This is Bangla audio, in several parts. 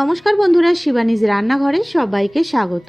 নমস্কার বন্ধুরা, শিবানীজ রান্নাঘরে সবাইকে স্বাগত।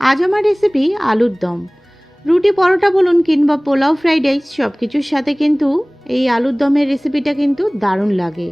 আজ আমার রেসিপি আলুর দম। রুটি, পরোটা বলুন কিংবা পোলাও ফ্রাইড রাইস সব কিছুর সাথে কিন্তু এই আলুর দমের রেসিপিটা কিন্তু দারুণ লাগে।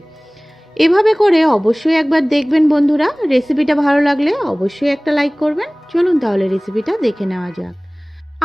এভাবে করে অবশ্যই একবার দেখবেন বন্ধুরা রেসিপিটা ভালো লাগলে অবশ্যই একটা লাইক করবেন। চলুন তাহলে রেসিপিটা দেখে নেওয়া যাক।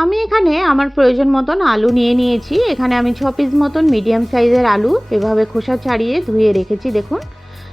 আমি এখানে আমার প্রয়োজন মতন আলু নিয়ে নিয়েছি। এখানে আমি ছ পিস মতন মিডিয়াম সাইজের আলু এভাবে খোসা ছাড়িয়ে ধুয়ে রেখেছি, দেখুন।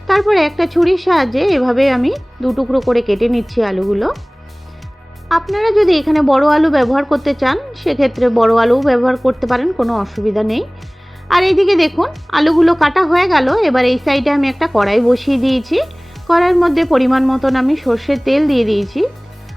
তারপরে একটা ছুরির সাহায্যে এভাবে আমি দু টুকরো করে কেটে নিচ্ছি আলুগুলো। আপনারা যদি এখানে বড় আলু ব্যবহার করতে চান, সেক্ষেত্রে বড় আলুও ব্যবহার করতে পারেন, কোনো অসুবিধা নেই। আর এইদিকে দেখুন, আলুগুলো কাটা হয়ে গেল। এবার এই সাইডে আমি একটা কড়াই বসিয়ে দিয়েছি। কড়াইয়ের মধ্যে পরিমাণ মতন আমি সর্ষের তেল দিয়ে দিয়েছি।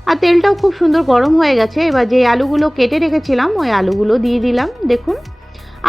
আর তেলটাও খুব সুন্দর গরম হয়ে গেছে। এবার যে আলুগুলো কেটে রেখেছিলাম, ওই আলুগুলো দিয়ে দিলাম। দেখুন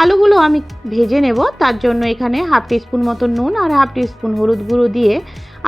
আলুগুলো আমি ভেজে নেব। তার জন্য এখানে হাফ টিস্পুন মতো নুন আর হাফ টিস্পুন হলুদ গুঁড়ো দিয়ে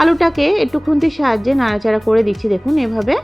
আলুটাকে একটু খুন্তির সাহায্যে নাড়াচাড়া করে দিচ্ছি। দেখুন এভাবে।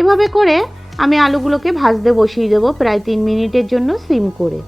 এভাবে করে আমি আলুগুলোকে ভাজতে বসিয়ে দেবো প্রায় তিন মিনিটের জন্য সিম করে।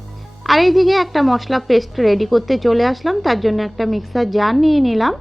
আর এইদিকে একটা মশলা পেস্ট রেডি করতে চলে আসলাম। তার জন্য একটা মিক্সার জার নিয়ে নিলাম।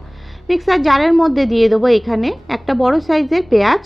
মিক্সার জারের মধ্যে দিয়ে দেবো এখানে একটা বড় সাইজের পেঁয়াজ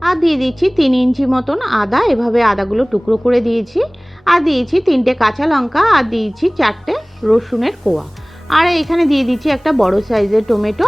আর দিয়ে দিচ্ছি তিন ইঞ্চি মতন আদা, এভাবে আদাগুলো টুকরো করে দিয়েছি। আর দিয়েছি তিনটে কাঁচা লঙ্কা, আর দিয়েছি চারটে রসুনের কোয়া। আর এখানে দিয়ে দিচ্ছি একটা বড় সাইজের টমেটো।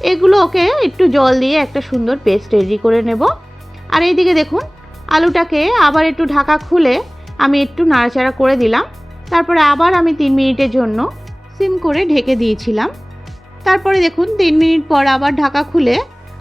এগুলো ওকে একটু জল দিয়ে একটা সুন্দর পেস্ট রেডি করে নেব। আর এইদিকে দেখুন, আলুটাকে আবার একটু ঢাকা খুলে আমি একটু নাড়াচাড়া করে দিলাম। তারপরে আবার আমি তিন মিনিটের জন্য সিম করে ঢেকে দিয়েছিলাম। তারপরে দেখুন, তিন মিনিট পর আবার ঢাকা খুলে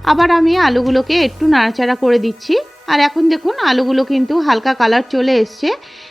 আবার আমি আলুগুলোকে একটু নাড়াচাড়া করে দিচ্ছি। আর এখন দেখুন, আলুগুলো কিন্তু হালকা কালার চলে এসছে।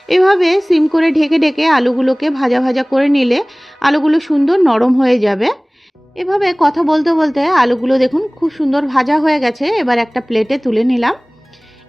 এভাবে সিম করে ঢেকে ঢেকে আলুগুলোকে ভাজা ভাজা করে নিলে আলুগুলো সুন্দর নরম হয়ে যাবে। এভাবে কথা বলতে বলতে আলুগুলো দেখুন, খুব সুন্দর ভাজা হয়ে গেছে। এবার একটা প্লেটে তুলে নিলাম।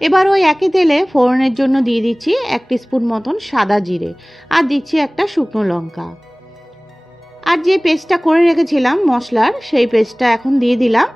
এবার ওই একই তেলে ফোড়নের জন্য দিয়ে দিচ্ছি এক স্পুন মতন সাদা জিরে আর দিচ্ছি একটা শুকনো লঙ্কা। আর যে পেস্টটা করে রেখেছিলাম মশলার, সেই পেস্টটা এখন দিয়ে দিলাম।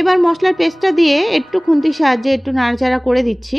এবার মশলার পেস্টটা দিয়ে একটু খুন্তির সাহায্যে একটু নাড়াচাড়া করে দিচ্ছি।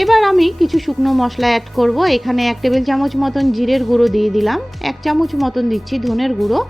এবার আমি কিছু শুকনো মশলা অ্যাড করব। এখানে এক টেবিল চামচ মতন জিরের গুঁড়ো দিয়ে দিলাম। এক চামচ মতন দিচ্ছি ধনের গুঁড়ো।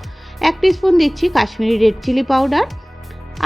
এক স্পুন দিচ্ছি কাশ্মীরি রেড চিলি পাউডার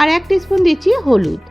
আর এক স্পুন দিচ্ছি হলুদ।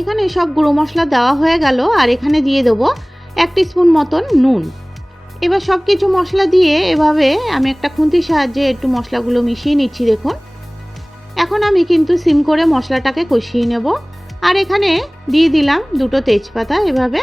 এখানে সব গুঁড়ো মশলা দেওয়া হয়ে গেল আর এখানে দিয়ে দেবো এক স্পুন মতন নুন। এবার সব কিছু মশলা দিয়ে এভাবে আমি একটা খুন্তির সাহায্যে একটু মশলাগুলো মিশিয়ে নিচ্ছি দেখুন। এখন আমি কিন্তু সিম করে মশলাটাকে কষিয়ে নেব। আর এখানে দিয়ে দিলাম দুটো তেজপাতা এভাবে।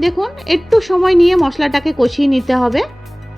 দেখুন, একটু সময় নিয়ে মশলাটাকে কষিয়ে নিতে হবে।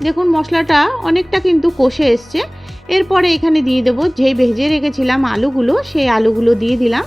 দেখুন, মশলাটা অনেকটা কিন্তু কষে এসছে। এরপরে এখানে দিয়ে দেবো যেই ভেজে রেখেছিলাম আলুগুলো, সেই আলুগুলো দিয়ে দিলাম।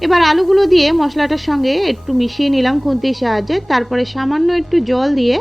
এবার আলুগুলো দিয়ে মশলাটার সঙ্গে একটু মিশিয়ে নিলাম খুন্তির সাহায্যে। তারপরে সামান্য একটু জল দিয়ে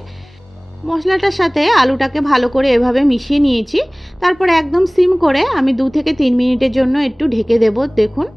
মশলাটার সাথে আলুটাকে ভালো করে এভাবে মিশিয়ে নিয়েছি। তারপরে একদম সিম করে আমি দু থেকে তিন মিনিটের জন্য একটু ঢেকে দেব, দেখুন।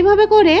এভাবে করে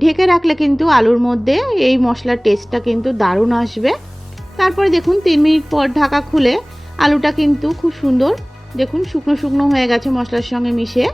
ঢেকে রাখলে কিন্তু আলুর মধ্যে এই মশলার টেস্টটা কিন্তু দারুণ আসবে। তারপরে দেখুন, তিন মিনিট পর ঢাকা খুলে আলুটা কিন্তু খুব সুন্দর, দেখুন, শুকনো শুকনো হয়ে গেছে মশলার সঙ্গে মিশে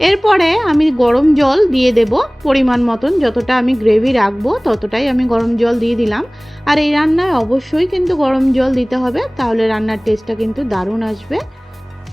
এরপরে আমি গরম জল দিয়ে দেব পরিমাণ মতন। যতটা আমি গ্রেভি রাখব, ততটাই আমি গরম জল দিয়ে দিলাম। আর এই রান্নায় অবশ্যই কিন্তু গরম জল দিতে হবে, তাহলে রান্নার টেস্টটা কিন্তু দারুণ আসবে।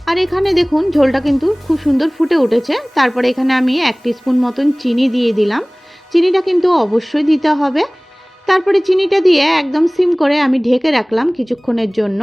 আর এখানে দেখুন, ঝোলটা কিন্তু খুব সুন্দর ফুটে উঠেছে। তারপরে এখানে আমি এক স্পুন মতন চিনি দিয়ে দিলাম। চিনিটা কিন্তু অবশ্যই দিতে হবে। তারপরে চিনিটা দিয়ে একদম সিম করে আমি ঢেকে রাখলাম কিছুক্ষণের জন্য।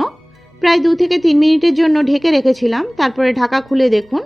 প্রায় দু থেকে তিন মিনিটের জন্য ঢেকে রেখেছিলাম। তারপরে ঢাকা খুলে দেখুন।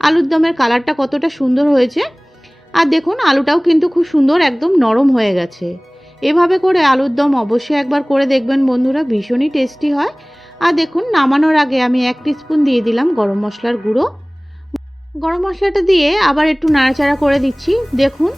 আলুর দমের কালারটা কতটা সুন্দর হয়েছে। আর দেখুন, আলুটাও কিন্তু খুব সুন্দর, একদম নরম হয়ে গেছে। এভাবে করে আলুর দম অবশ্যই একবার করে দেখবেন বন্ধুরা, ভীষণই টেস্টি হয়। আর দেখুন, নামানোর আগে আমি এক স্পুন দিয়ে দিলাম গরম মশলার গুঁড়ো। গরম মশলাটা দিয়ে আবার একটু নাড়াচাড়া করে দিচ্ছি। দেখুন,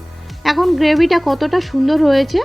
এখন গ্রেভিটা কতটা সুন্দর হয়েছে।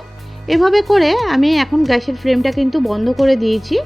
এভাবে করে আমি এখন গ্যাসের ফ্লেমটা কিন্তু বন্ধ করে দিয়েছি।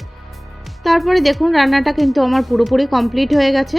তারপরে দেখুন, রান্নাটা কিন্তু আমার পুরোপুরি কমপ্লিট হয়ে গেছে।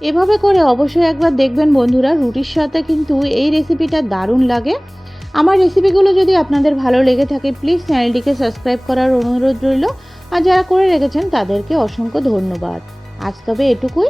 এভাবে করে অবশ্যই একবার দেখবেন বন্ধুরা, রুটির সাথে কিন্তু এই রেসিপিটা দারুণ লাগে। আমার রেসিপিগুলো যদি আপনাদের ভালো লেগে থাকে প্লিজ চ্যানেলটিকে সাবস্ক্রাইব করার অনুরোধ রইল। আর যারা করে রেখেছেন, তাদেরকে অসংখ্য ধন্যবাদ। আজ তবে এটুকুই।